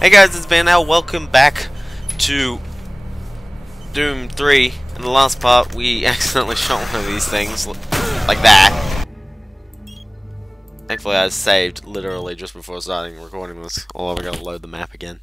Hey guys, it's Banal. Welcome back to Doom 3. In the last part, we accidentally shot one of these things like that. Thankfully, I saved literally just before starting recording this. Although I gotta load the map again.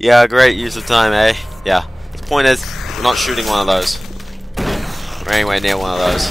Yeah, great use of time, eh? Yeah. The point is, we're not shooting one of those. Or anywhere near one of those.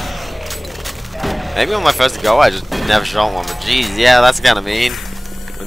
Maybe on my first go, I just never shot one, but jeez, yeah, that's kinda mean.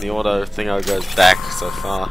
When the auto thingo goes back so far.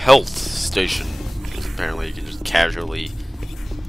Health station. Because apparently you can just casually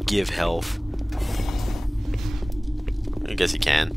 give health. I guess you can.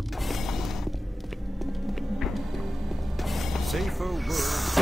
Safer words.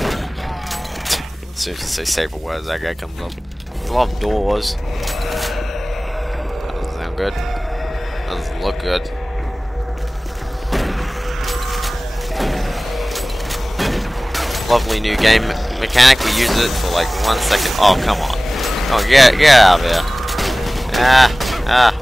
As soon as you say safer words, that guy comes up. A lot of doors. Good. Doesn't look good. Lovely new game mechanic. We use it for like one second. Oh, come on. Oh, get, get out of here. Ah, ah.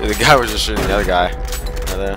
Yeah, the guy was just shooting the other guy. Right there.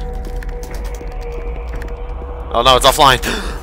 Oh no, it's offline.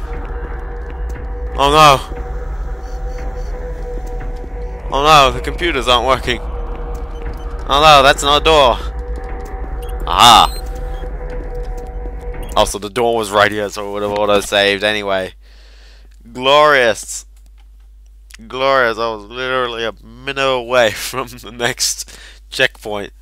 Oh no! Oh no, the computers aren't working. Oh no, that's not a door. Aha! Also, the door was right here, so it would have auto-saved anyway. Glorious! Glorious, I was literally a minute away from the next checkpoint.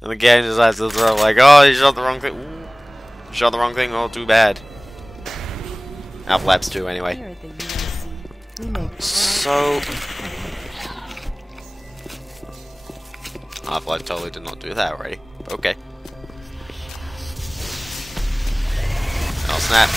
And the game decides to throw like, oh, you shot the wrong thing. Ooh. Shot the wrong thing, oh, too bad. Alpha Labs 2 anyway. Here at the UAC, we make So... Half-Life totally did not do that already. Okay. Oh snap.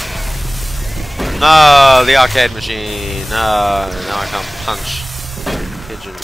No, the arcade machine. No, now I can't punch. Pigeon.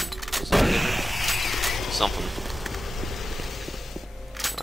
Something.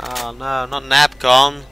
Oh no, not Napcom.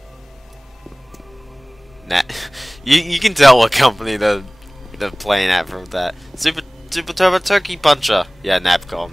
Nah. you you can tell what company they're they're playing at from that. Super Super Turbo Turkey Puncher. Yeah, Napcom.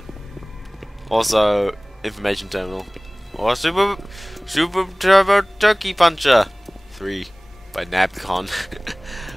Also, Information Terminal. Or Super Super Turbo Turkey Puncher. Three by Napcon.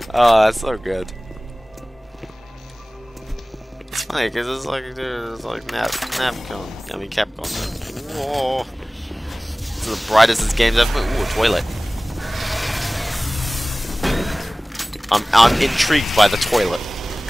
oh, that's so good. It's funny because it's like dude, it's like Nap Napcon. I mean Capcom. Whoa. This is the brightest this game's ever. Ooh, a toilet. I'm, I'm intrigued by the toilet.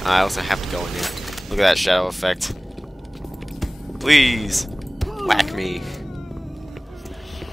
I also have to go in here. Look at that shadow effect. Please. Whack me.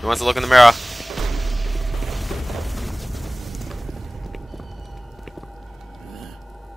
Who wants to look in the mirror?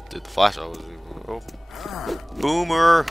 Dude, the flashlight was... Oh. Boomer!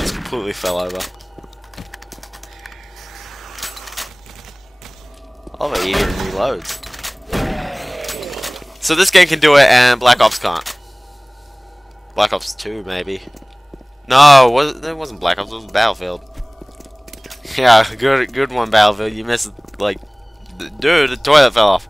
Just completely fell over. Oh, but he even reloads. So this game can do it, and Black Ops can't. Black Ops 2, maybe. No, it wasn't, it wasn't Black Ops, it was Battlefield. Yeah, good good one, Battlefield. You missed, like... Dude, the toilet fell off.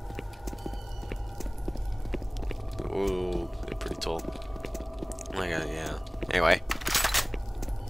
Ooh, they're pretty tall. Oh my god, yeah. Anyway.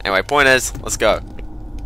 Anyway, point is, let's go.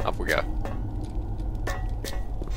Up we go.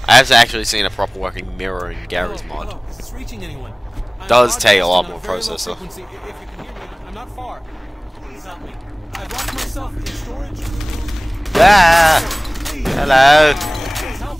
I have actually seen a proper working mirror in Garry's mod. hello, is this reaching anyone? I'm Does take a lot more on very low processor. Ah! Hello!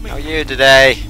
How are you today?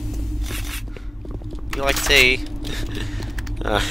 You like tea? Uh,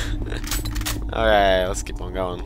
Alright, let's keep on going.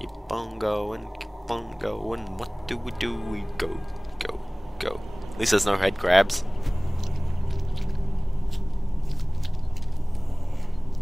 Keep on going, keep on going. What do we do? We go, go, go. At least there's no head grabs.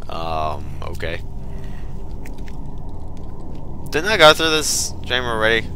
Um, okay. Didn't I go through this game already?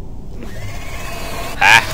Ah!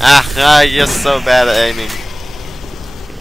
Ah, ah, you're so bad at aiming.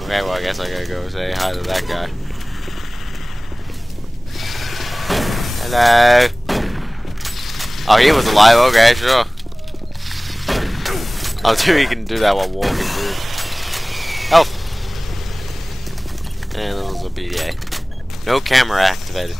Okay, well, I guess I gotta go say hi to that guy. Hello. Oh, he was alive. Okay, sure. Oh, dude, he can do that while walking through. Health. And there was a PDA. No camera activated.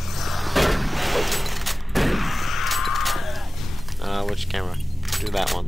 Uh, which camera? Do that one.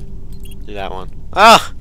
Do that one. Ah!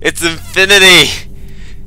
It's infinity!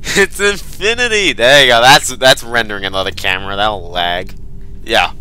It's infinity! There you go. That's that's rendering another camera. That'll lag. Yeah.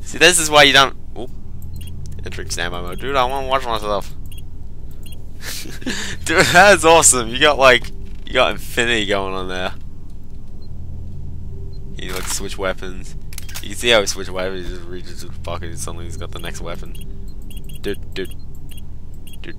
See, this is why you don't. Oop. Entering standby mode. Dude, I want to watch myself. Dude, that is awesome. You got like, you got infinity going on there. You like switch weapons. You see how he switch weapons. He just reaches to the pocket and suddenly he's got the next weapon. Dude, dude, dude.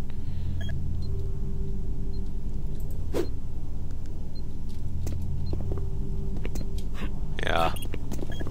Yeah.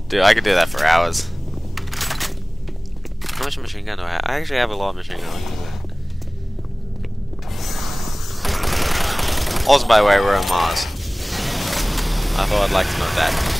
Dude, I could do that for hours. How much machine gun do I have? I actually have a lot of machine gun. Also, by the way, we're on Mars. I thought I'd like to know that.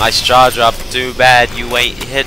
Nice charge up. Too bad you ain't hit.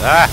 Ah!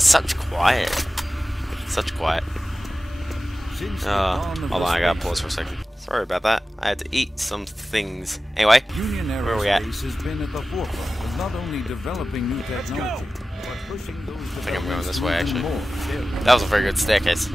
Such quiet. Such quiet. Uh, hold on, I gotta pause for a second. Sorry about that. I had to eat some things. Anyway, Union Where are we at? Has been at the forefront of not only developing new technology, but pushing those think I'm going this way, actually. that was a very good staircase. Ooh.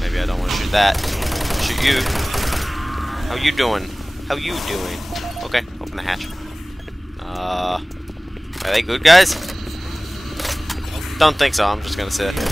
Maybe I don't want to shoot that. Shoot you. How you doing? How you doing? Okay, open the hatch. Uh, are they good guys? Don't think so. I'm just gonna sit. Under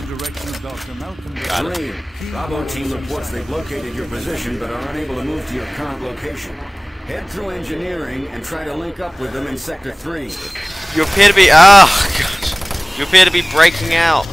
the direction of Dr. Malcolm Got it. Bravo team reports they've located your position but are unable to move to your current location. Head through engineering and try to link up with them in Sector 3. You appear to be. Oh gosh. You appear to be breaking out.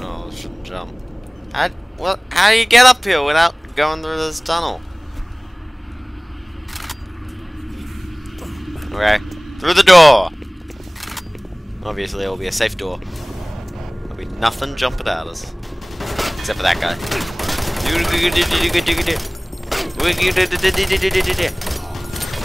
Oh, shouldn't jump. How? Well, how do you get up here without going through this tunnel? Okay, through the door. Obviously, it will be a safe door. There'll be nothing jumping at us, except for that guy.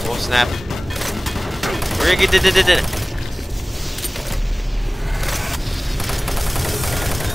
Oh snap!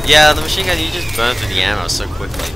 Yeah, the machine gun you just burn through the ammo so quickly.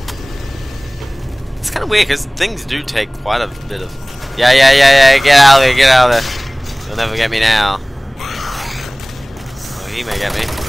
It's kind of weird because things do take quite a bit of. Yeah, yeah, yeah, yeah. Get out of there! Get out of there! You'll never get me now. Oh, he may get me.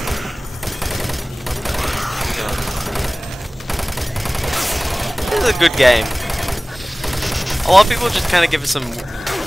This is a good game. A lot of people just kind of give it some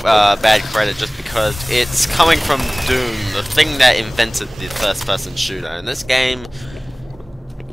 uh, bad credit just because it's coming from Doom, the thing that invented the first-person shooter. And this game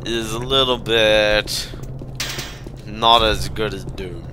is a little bit not as good as Doom.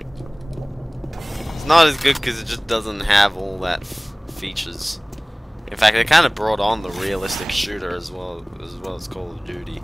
It's not as good because it just doesn't have all that f features. In fact, it kind of brought on the realistic shooter as well as well as Call of Duty.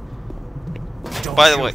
By the way.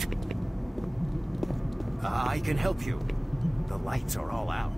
I can help you. The lights are all out.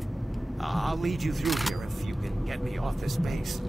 I'll lead you through here if you can get me off this base.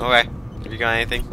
okay. Have you got anything?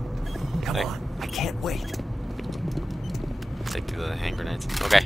Come on, I can't wait. Take the hand grenades. Okay.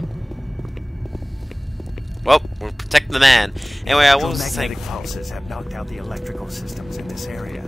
Well, we'll protect the man. Anyway, I was saying? Pulses have knocked out the electrical systems in this area.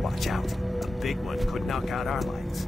Watch out. A big one could knock out our lights.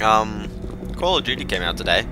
Um, Call of Duty came out today.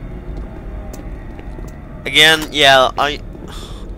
Again, yeah, I,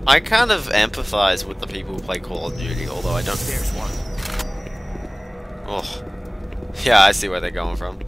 I kind of empathize with the people who play Call of Duty, although I don't. There's one. Oh, yeah, I see where they're going from.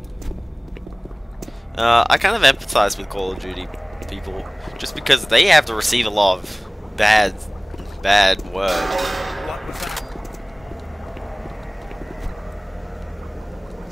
Uh, I kind of empathize with Call of Duty people, just because they have to receive a lot of bad, bad word. What was that?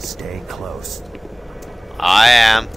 Stay close. I am.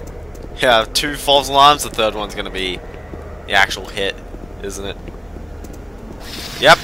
Yeah, two false alarms. The third one's gonna be the actual hit, isn't it? Yep.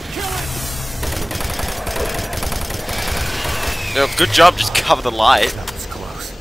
Oh, good job. Just cover the light. That was close.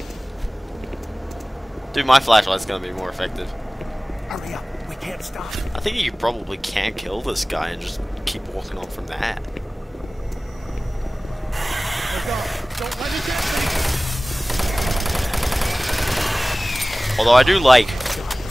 Dude, my flashlight's gonna be more effective. Hurry up. We can't stop. I think you probably can't kill this guy and just keep walking on from that. Don't let it get me! Although I do like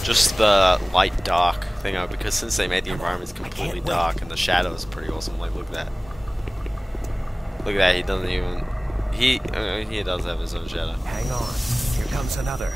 just the light dark thing out because since they made the environments completely dark and the shadows are pretty awesome. Like look at that. Look at that, he doesn't even He uh, he does have his own shadow. Hang on. Here comes another.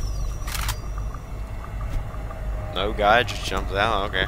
No guy just jumps out. Okay.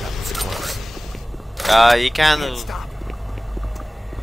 That was close. Uh, you kind of. stop.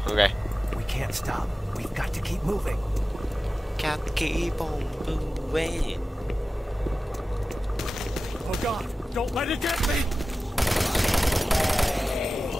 Okay. We can't stop. We've got to keep moving. Got to keep on moving. Oh God! Don't let it get me!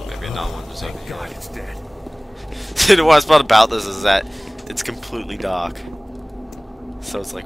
Maybe another one just Thank. God it's dead. See, the worst part about this is that it's completely dark. So it's like,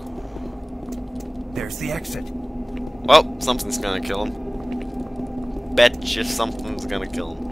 There's the exit. well, something's gonna kill him. Betcha something's gonna kill him.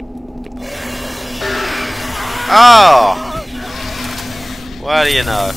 Oh! What do you know?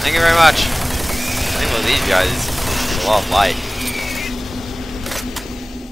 Thank you very much. I think with these guys, it's a lot of light.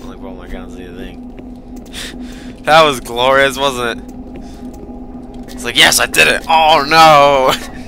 Only problem I can't see thing. that was glorious, wasn't it? It's like, yes, I did it! Oh no!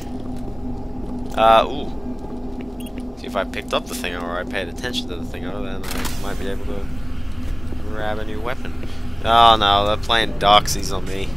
Uh, ooh. See if I picked up the thing or I paid attention to the thing, or then I might be able to grab a new weapon. Oh no, they're playing Doxies on me.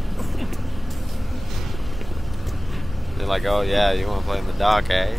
They're like, oh yeah, you want to play in the dark, eh?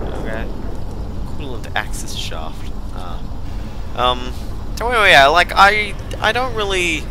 Okay. Coolant access shaft. Ah. Um. So anyway, yeah, like I, I don't really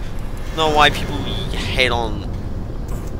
know why people hate on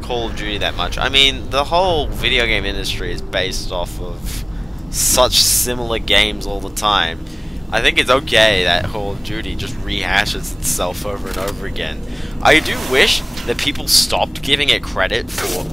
Call of Duty that much. I mean, the whole video game industry is based off of such similar games all the time. I think it's okay that of Duty just rehashes itself over and over again. I do wish that people stopped giving it credit for.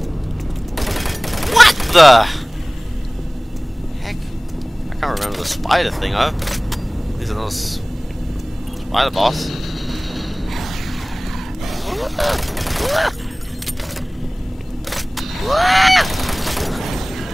What the heck? I can't remember the spider thing, oh. Is another spider boss?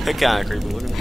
That kind of creepy looking.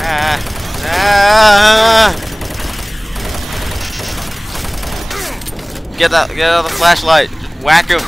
Ah, ah. Get that! Get out the flashlight! Just whack him! No,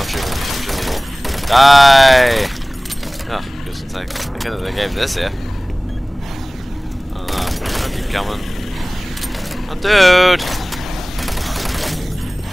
I'm shooting. I'm shooting. Die! Oh, just sec. I could have gave this here. Oh no, I'll keep coming. Oh, dude!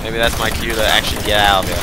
Maybe that's my cue to actually get out of here.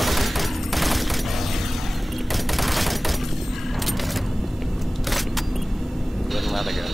Wouldn't let her go.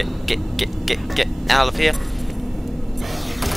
Get, get, get, get, get out of here.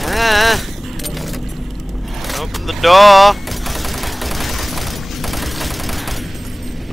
Ah! Open the door!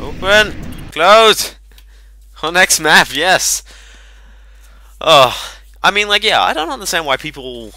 Open! Close! On next map, yes! Oh, I mean, like, yeah, I don't understand why people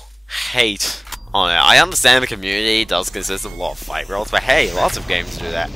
hate on it. I understand the community does consist of a lot of fight rolls, but hey, lots of games do that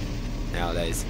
nowadays.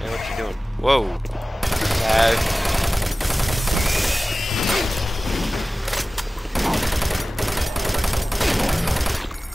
Hey, what you doing? Whoa. Uh,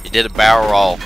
you did a barrel roll.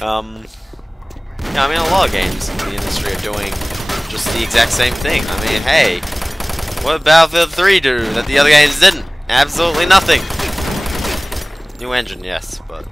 Um, yeah, I mean, a lot of games in the industry are doing just the exact same thing. I mean, hey, what did Battlefield 3 do that the other games didn't? Absolutely nothing. New engine, yes, but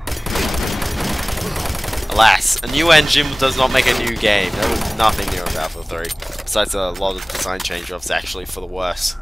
alas, a new engine does not make a new game. There was nothing new about Battlefield 3, besides a lot of design change-offs actually for the worse.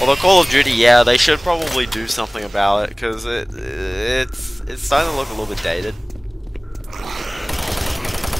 Although Call of Duty, yeah, they should probably do something about it because it it's it's starting to look a little bit dated.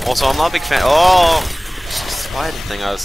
Also, I'm not a big fan. Oh, spider thing. I was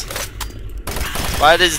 spiders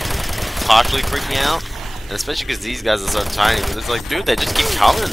partially freak me out, and especially because these guys are so tiny. But it's like, dude, they just keep coming.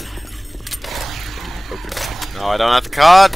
No, I don't have the card.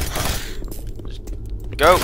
Go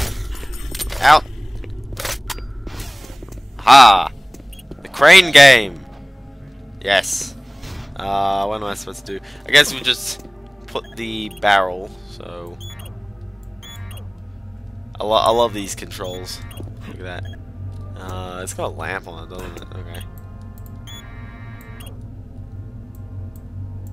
out. Ha! The crane game. Yes. Uh, what am I supposed to do? I guess we'll just put the barrel. So. I, lo I love these controls. Look at that. Uh, it's got a lamp on it, doesn't it? Okay.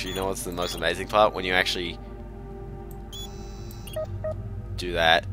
Actually, you know what's the most amazing part? When you actually do that.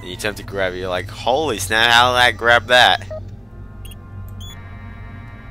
And you attempt to grab it, you're like, holy snap, how did that grab that?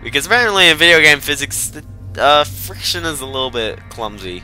Because apparently in video game physics, the, uh, friction is a little bit clumsy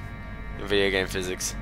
in video game physics.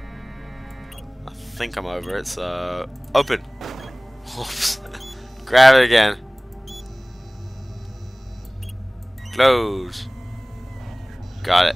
I think I'm over it, so... Open! Oops. grab it again. Close. Got it.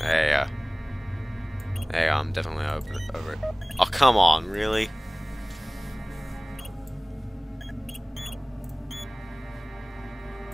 You go, I'm definitely over, over it. Oh, come on, really?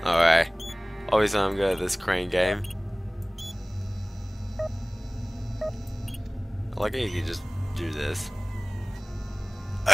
Alright. Obviously I'm good at this crane game. I like how you can just do this.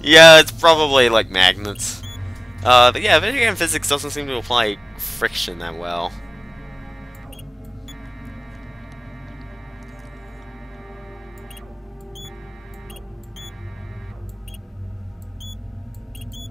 yeah, it's probably like magnets. Uh, but yeah, video game physics doesn't seem to apply friction that well.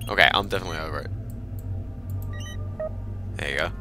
Okay, I'm definitely over it. There you go.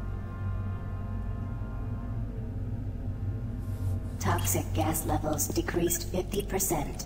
Toxic gas levels decreased 50%.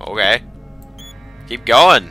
Okay. Keep going.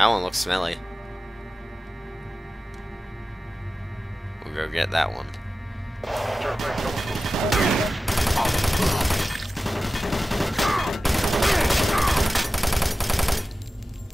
That one looks smelly. We'll go get that one.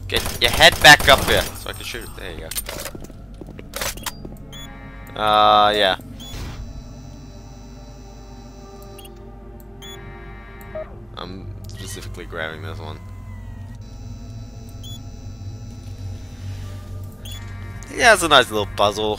Get your head back up here so I can shoot. There you go. Uh, yeah. I'm specifically grabbing this one. Yeah, it's a nice little puzzle.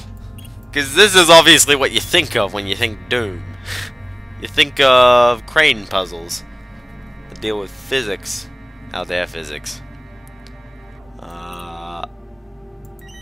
Because this is obviously what you think of when you think Doom. You think of crane puzzles that deal with physics. Out there, physics. Uh,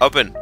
open.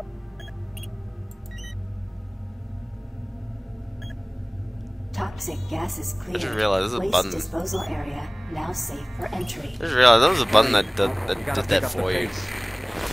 Toxic gas is cleared. just realized there's a Waste button. disposal area now safe for entry. I just realized that was a button that did, that Gotta did pick that up the for you.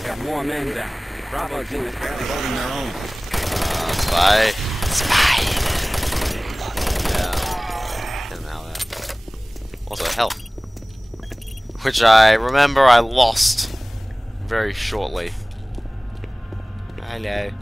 Got more men down. Bravo team is barely holding their own. Uh, spy. Spy. Yeah. Get him out there. Also health. Which I remember I lost very shortly. Hello.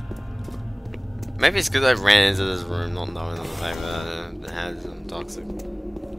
Maybe it's because I ran into this room not knowing the fact that it had some toxic.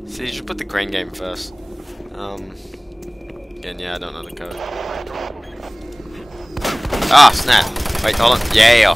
See, you should put the crane game first. Um. Again, yeah, I don't know the code. Ah, snap. Wait, hold on. Yeah.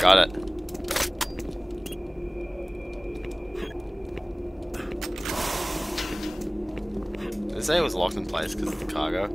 Got it. It say it was locked in place because of the cargo?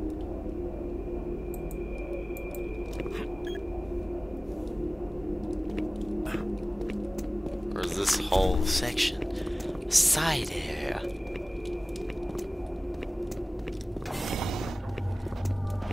Or is this whole section side area?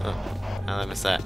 Oh, how did I miss that?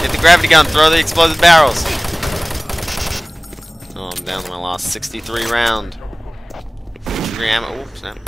Get the gravity gun, throw the explosive barrels. Oh, I'm down to my last 63 round. 63 ammo. Oh, snap.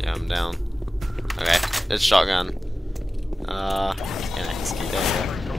Yeah, I'm down. Okay, it's shotgun. Uh, can I ski there?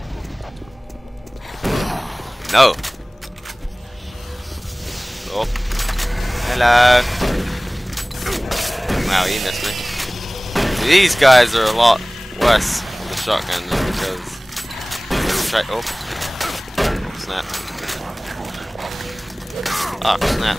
No. Hello. Wow, he missed me. These guys are a lot worse with the shotgun because try oh. oh snap. Oh snap.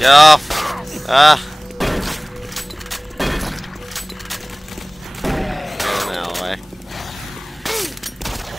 Get off! Ah! Get out of the way.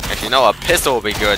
Actually, you know what? Pistol will be good.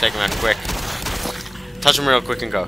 Take him out quick. Touch him real quick and go.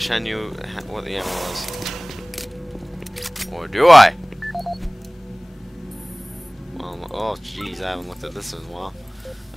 Wish I knew what the ammo was. Or do I? Well, oh jeez, I haven't looked at this in a while.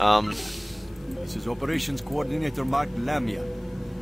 Um, This is Operations Coordinator Mark Lamia,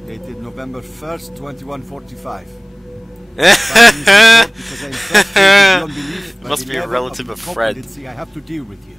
dated November 1st, 2145. Filing this report because I am frustrated beyond belief Must be a relative of Fred. I have to deal with here.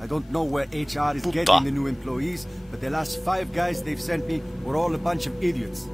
I don't know where HR is Puta. getting the new employees, but the last five guys they've sent me were all a bunch of idiots.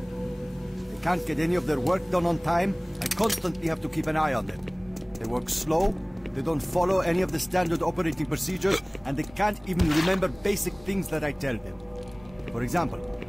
Can't get any of their work done on time. I constantly have to keep an eye on them. They work slow, they don't follow any of the standard operating procedures, and they can't even remember basic things that I tell them. For example,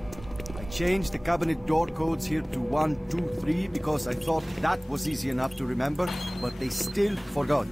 I changed the cabinet door codes here to 1, 2, 3 because I thought that was easy enough to remember, but they still forgot.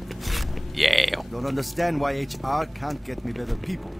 Yeah. Don't understand why HR can't get me better people.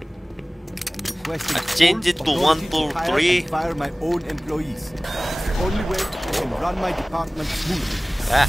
Requesting I changed it to one, hire three. Fire my own employees. It's the only way I can run my department smoothly. Ah.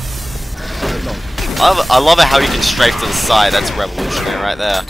I love, I love it how you can strafe to the side. That's revolutionary right there.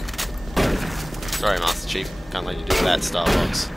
Sorry, Master Chief. Can't let you do that, Star Fox.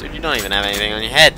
Dude, you don't even have anything on your head.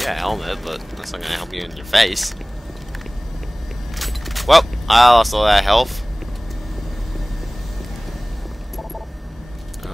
Yeah, helmet, but that's not gonna help you in your face. Well, I lost all that health.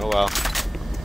Oh well.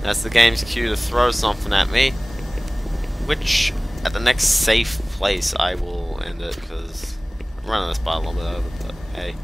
That's the game's cue to throw something at me. Which, at the next safe place, I will end it, because I'm running this by a little bit over, but hey.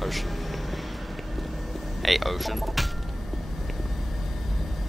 Ocean. Hey, ocean.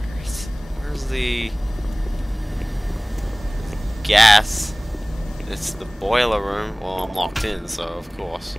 Where's, where's the... gas? It's the boiler room. Well, I'm locked in, so of course.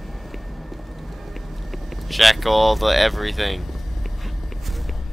Check all the everything.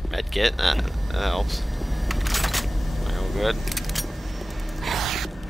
Medkit, that, that helps. All good?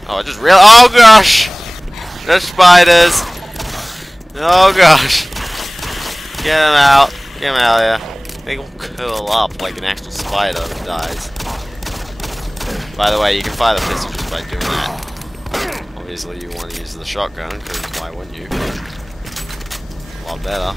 Oh, I just real. Oh gosh! There's spiders! Oh gosh! Get them out! Get them out here. They will curl up like an actual spider that dies. By the way, you can fire the pistol just by doing that. Obviously, you want to use the shotgun, because why wouldn't you? A lot better.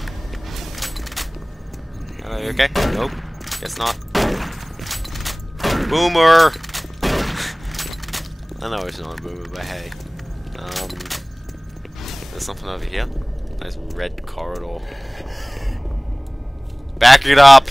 Are you okay? Guess not. Boomer! I know it's not a boomer, but hey. Um, there's something over here. Nice red corridor. Back it up!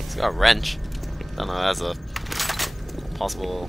It's got a wrench. I don't know, that's a possible...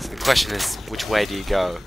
So the question is, which way do you go?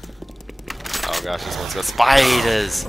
Oh gosh, this one's got spiders!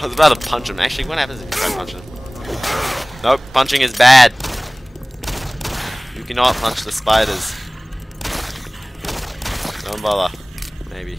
I was about to punch him. Actually, what happens if you try punching him? Nope, punching is bad. You cannot punch the spiders. Don't bother. Maybe.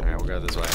Alright, we'll go this way.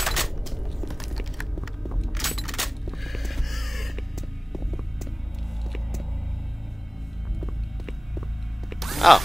Oh.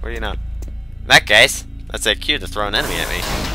What do you know? In that case, that's a cue to throw an enemy at me.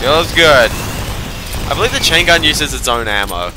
Feels good. I believe the chain gun uses its own ammo.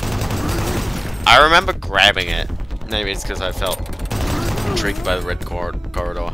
I remember grabbing it. Maybe it's because I felt intrigued by the red cor corridor.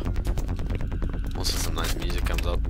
Also, some nice music comes up.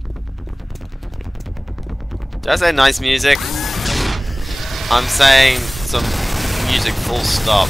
Did I say nice music? I'm saying some music full stop.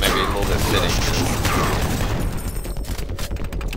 Maybe a little bit fitting.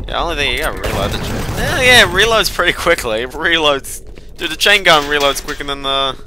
Yeah, only thing you gotta reload the chain. yeah, yeah, it reloads pretty quickly. It reloads dude the chain gun reloads quicker than the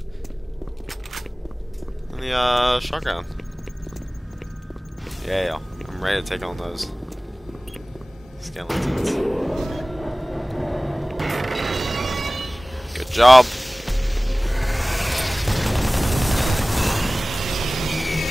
than the uh shotgun. Yeah, I'm ready to take on those skeletons. Good job.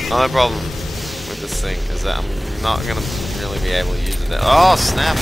Another problem with this thing is that I'm not gonna really be able to use it. Oh snap!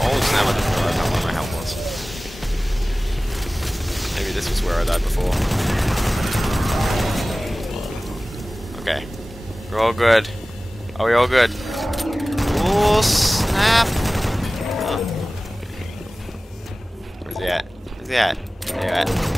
Oh snap! I just realized how low my health was. Maybe this was where I died before. Okay, we're all good. Are we all good? Oh snap! Where's he at? Where's he at? There you at.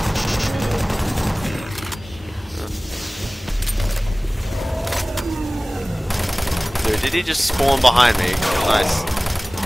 Did he just spawn behind me? Nice.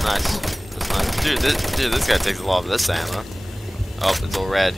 Nice. That's nice. Dude, this, dude, this guy takes a lot of this ammo. Oh, it's all red.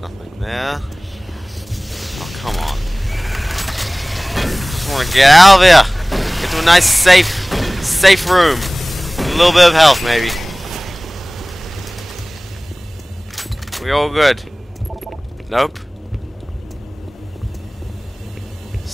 Nothing there. Oh, come on. Just want to get out of here. Get to a nice, safe, safe room. A little bit of health, maybe. We all good? Nope.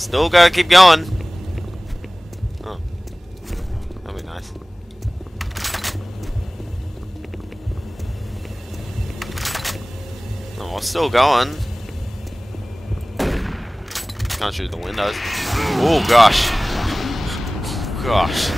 Still gotta keep going. Oh. That'd be nice. Oh, we're still going. Can't shoot the windows. Oh gosh. Gosh.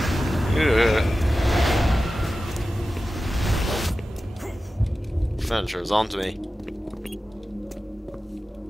Furniture is onto me.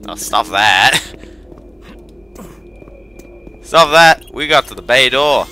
I'll stop that. Stop that. We got to the bay door.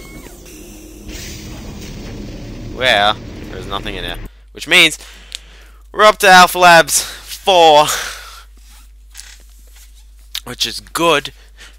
Where there's nothing in here. Which means we're up to Alpha Labs 4. Which is good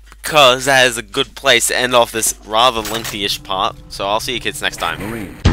because that is a good place to end off this rather lengthy-ish part. So I'll see you kids next time.